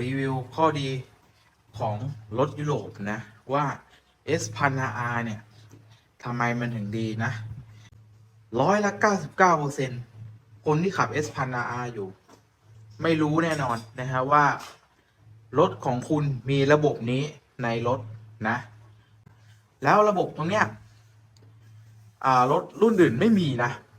รีวิวข้อดีของรถยุโรปนะ ว่า S พัน R เนี่ยทำไมมันถึงดีนะร้อยละ99เปอร์เซ็นคนที่ขับ S พัน R อยู่ ไม่รู้แน่นอนนะฮะว่า รถของคุณมีระบบนี้ในรถนะ แล้วระบบตรงเนี้ยรถรุ่นอื่นไม่มีนะ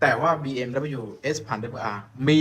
แต่ว่า BMW S พัน R มี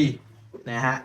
นะฮะ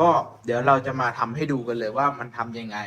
ก็เดี๋ยวเราจะมาทำให้ดูกันเลยว่ามันทำยังไง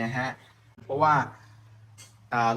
นะฮะ เพราะว่า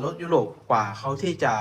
รถยุโรปกว่าเขาที่จะ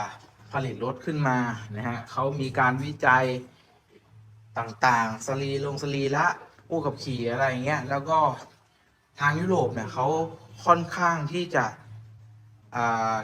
ผลิตรถขึ้นมานะฮะเขามีการวิจัยต่างๆ สรีลงสรีละผู้ขับขี่อะไรเงี้ย แล้วก็ทางยุโรปเนี่ยเขาค่อนข้างที่จะ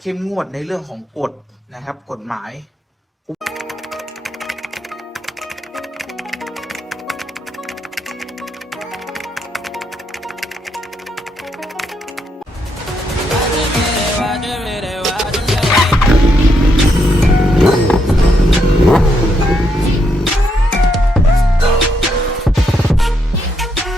เข้มงวดในเรื่องของกฎนะครับ กฎหมาย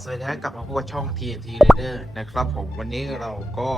สวัสดีครับกลับมาพบกับช่อง TNT Rider นะครับผมวันนี้เราก็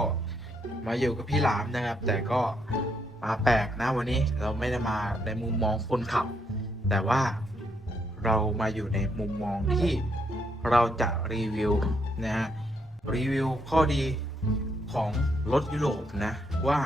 มาอยู่กับพี่หลามนะครับ แต่ก็มาแปลกนะวันนี้เราไม่ได้มาในมุมมองคนขับ แต่ว่าเรามาอยู่ในมุมมองที่เราจะรีวิวนะฮะรีวิวข้อดีของรถยุโรปนะ ว่า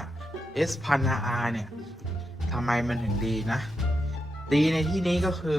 S พัน R เนี่ยทำไมมันถึงดีนะ ดีในที่นี้ก็คือ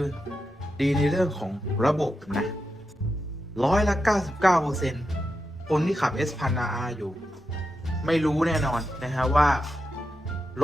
ดีในเรื่องของระบบนะ ร้อยละ 99เปอร์เซ็นคนที่ขับ S พัน R อยู่ ไม่รู้แน่นอนนะฮะว่า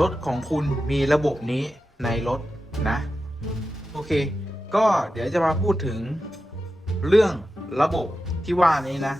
รถของคุณมีระบบนี้ในรถนะ โอเค ก็เดี๋ยวจะมาพูดถึงเรื่องระบบที่ว่านี้นะ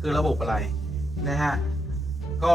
คือระบบอะไรนะฮะ ก็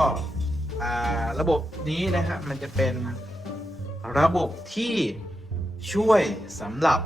ระบบนี้นะฮะมันจะเป็นระบบที่ช่วยสำหรับ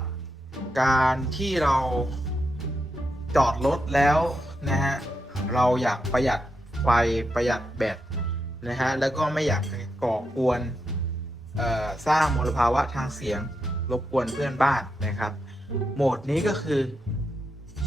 การที่เรา จอดรถแล้วนะฮะเราอยากประหยัดไฟประหยัดแบตนะฮะแล้วก็ไม่อยากก่อกวนสร้างมลภาวะทางเสียงรบกวนเพื่อนบ้านนะครับ โหมดนี้ก็คือ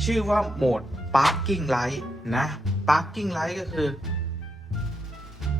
ชื่อว่าโหมด parking light นะ parking light ก็คือ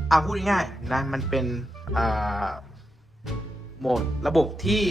เอาพูดง่ายๆนะมันเป็นโหมดระบบที่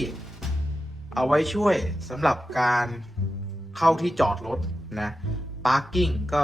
เอาไว้ช่วยสำหรับการเข้าที่จอดรถ นะ parking ก็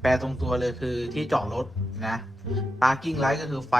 แปลตรงตัวเลยคือที่จอดรถนะ parking light ก็คือไฟ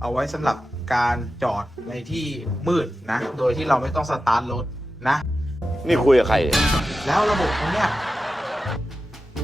เอาไว้สำหรับการจอดในที่มืดนะ โดยที่เราไม่ต้องสตาร์ทรถนะ นี่คุยกับใครเนี่ยแล้วระบบตรงเนี้ย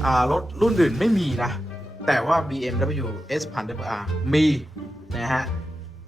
อ่ารถรุ่นอื่นไม่มีนะ แต่ว่า BMW S 1000 WR มี นะฮะ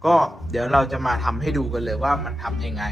ก็เดี๋ยวเราจะมาทำให้ดูกันเลยว่ามันทำยังไง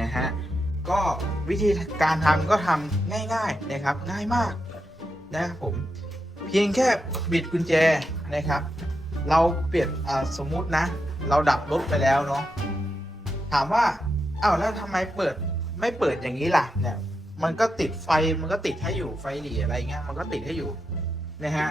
นะฮะ ก็วิธีการทำก็ทำง่าย ๆนะครับ ง่ายมากนะครับผมเพียงแค่บิดกุญแจนะครับ เราเปลี่ยนสมมุตินะ เราดับรถไปแล้วเนาะถามว่าอ้าวแล้วทำไมเปิดไม่เปิดอย่างนี้ล่ะเนี่ยมันก็ติดไฟมันก็ติดให้อยู่ไฟหลีอะไรเงี้ยมันก็ติดให้อยู่นะฮะ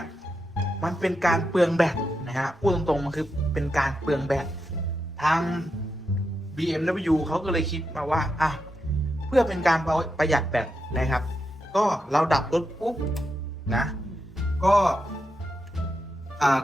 มันเป็นการเปลืองแบตนะฮะพูดตรงๆมันคือเป็นการเปลืองแบตทาง BMW เขาก็เลยคิดมาว่าอะ พื่อเป็นการประหยัดแบตนะครับ ก็เราดับรถปุ๊บนะก็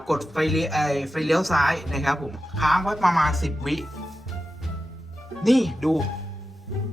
กดไฟเลี้ยวไฟเลี้ยวซ้ายนะครับผมค้างไว้ประมาณ 10 วิ นี่ดู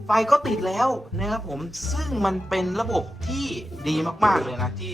ไฟก็ติดแล้วนะครับผมซึ่งมันเป็นระบบที่ดีมาก ๆ เลยนะ ที่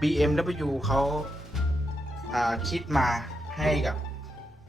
BMW เขาคิดมาให้กับ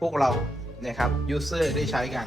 พวกเรานะครับ user ได้ใช้กัน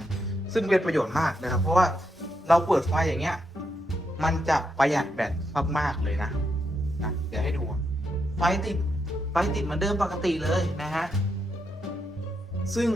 ซึ่งเป็นประโยชน์มากนะครับ เพราะว่า เราเปิดไฟอย่างเงี้ย มันจะประหยัดแบตมากๆเลยนะนะเดี๋ยวให้ดู ไฟติดไฟติดเหมือนเดิมปกติเลยนะฮะ ซึ่ง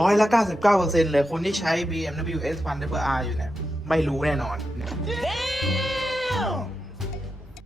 ร้อยละ 99%เลยคนที่ใช้ BMW S 1000 WR อยู่เนี่ย ไม่รู้แน่นอนน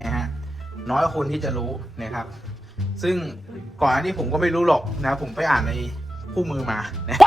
ะฮะน้อยคนที่จะรู้นะครับ ซึ่งก่อนหน้านี้ผมก็ไม่รู้หรอกนะ ผมไปอ่านในคู่มือมานะ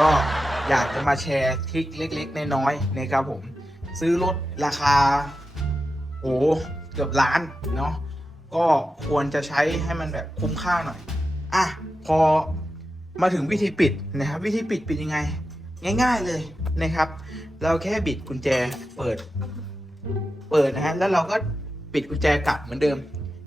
ก็อยากจะมาแชร์ทริคเล็กๆน้อยๆนะครับผม ซื้อรถราคาโอ้เกือบล้านเนาะก็ควรจะใช้ให้มันแบบคุ้มค่าหน่อย อะ พอมาถึงวิธีปิดนะครับ วิธีปิดปิดยังไง ง่าย ๆเลยนะครับ เราแค่บิดกุญแจเปิด เปิดนะฮะแล้วเราก็ปิดกุญแจกลับเหมือนเดิม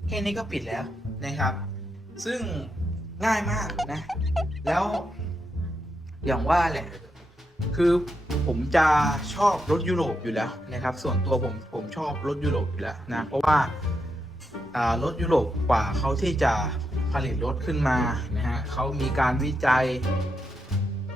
แค่นี้ก็ปิดแล้วนะครับ ซึ่งง่ายมากนะ แล้ว อย่างว่าแหละ คือผมจะชอบรถยุโรปอยู่แล้วนะครับ ส่วนตัวผมผมชอบรถยุโรปอยู่แล้วนะ เพราะว่าอ่ารถยุโรปกว่าเขาที่จะผลิตรถขึ้นมานะฮะเขามีการวิจัย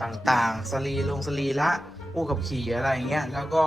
ต่างๆ สรีลงสรีละผู้ขับขี่อะไรอย่างเงี้ย แล้วก็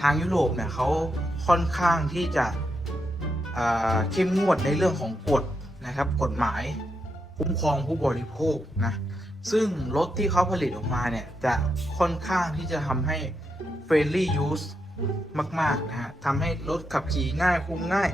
ทางยุโรปเนี่ยเขาค่อนข้างที่จะอ่าเข้มงวดในเรื่องของกฎนะครับ กฎหมายคุ้มครองผู้บริโภคนะ ซึ่งรถที่เขาผลิตออกมาเนี่ย จะค่อนข้างที่จะทำให้ friendly use มาก ๆ นะฮะทำให้รถขับขี่ง่ายคุมง่าย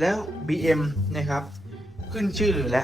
แล้ว BM นะครับ ขึ้นชื่อและ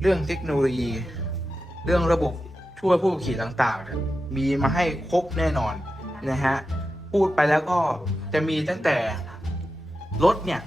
เรื่องเทคโนโลยี เรื่องระบบช่วยผู้ขี่ต่างๆ มีมาให้ครบแน่นอน นะฮะ พูดไปแล้วก็จะมีตั้งแต่ รถเนี่ย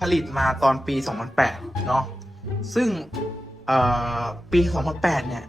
ผลิตมาตอนปี 2008 เนาะซึ่ง ปี 2008 เนี่ย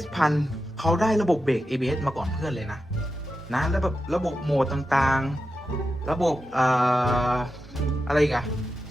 S พันเขาได้ระบบเบรก ABS มาก่อนเพื่อนเลยนะ นะแล้วแบบระบบโหมดต่างๆ ระบบออะไรกัน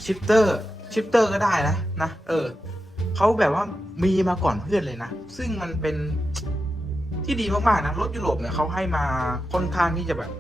ชิปเตอร์ ชิปเตอร์ก็ได้นะ นะ เออ เขาแบบว่ามีมาก่อนเพื่อนเลยนะ ซึ่งมันเป็นที่ดีมากๆนะ รถยุโรปเนี่ยเขาให้มาค่อนข้างที่จะแบบ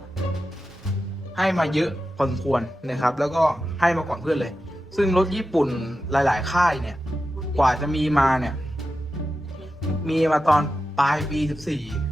ให้มาเยอะพอควรนะครับ แล้วก็ให้มาก่อนเพื่อนเลย ซึ่งรถญี่ปุ่นหลาย ๆ ค่ายเนี่ย กว่าจะมีมาเนี่ย มีมาตอนปลายปี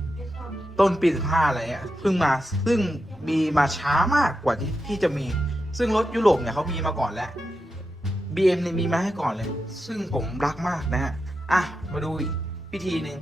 14ต้นปี15อะไรเงี้ยเพิ่งมาซึ่งมีมาช้ามากกว่าที่ที่จะมี ซึ่งรถยุโรปเนี่ยเขามีมาก่อนแล้ว BM เนี่ยมีมาให้ก่อนเลย ซึ่งผมรักมากนะฮะอะมาดูอีกวิธีหนึ่ง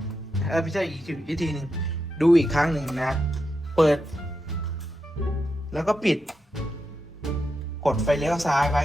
เออไม่ใช่อีกวิธีหนึ่งดูอีกครั้งหนึ่งนะเปิด แล้วก็ปิด กดไฟเลี้ยวซ้ายไว้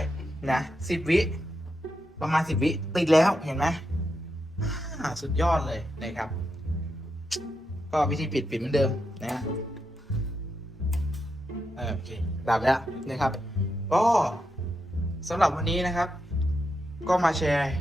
นะสิบวิ ประมาณสิบวิติดแล้วเห็นไหมสุดยอดเลยนะครับ ก็วิธีปิดปิดเหมือนเดิมนะโอเคดับแล้วนะครับ ก็สำหรับวันนี้นะครับ ก็มาแชร์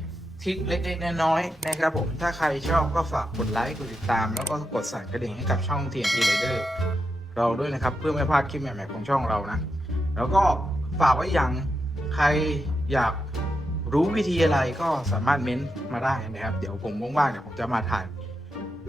ทริคเล็กๆน้อยๆนะครับผมถ้าใครชอบก็ฝากกดไลค์กดติดตาม แล้วก็กดสั่นกระดิ่งให้กับช่อง TNT Rider เราด้วยนะครับ เพื่อไม่พลาดคลิปใหม่ๆของช่องเรานะ แล้วก็ฝากไว้อย่างใครอยาก รู้วิธีอะไรก็สามารถเม้นมาได้นะครับ เดี๋ยวผมว่างๆเนี่ยผมจะมาถ่าย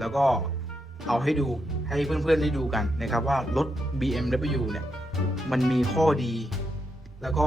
แล้วก็เอาให้ดูให้เพื่อนๆได้ดูกันนะครับ ว่ารถ BMW เนี่ยมันมีข้อดี แล้วก็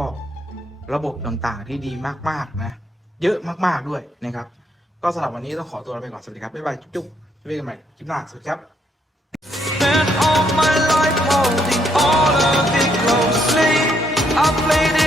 ระบบต่างๆที่ดีมากๆนะ เยอะมากๆด้วยนะครับ ก็สำหรับวันนี้ต้องขอตัวไปก่อน สวัสดีครับ บ๊ายบาย จุ๊บๆเจอกันใหม่คลิปหน้า สวัสดีครับ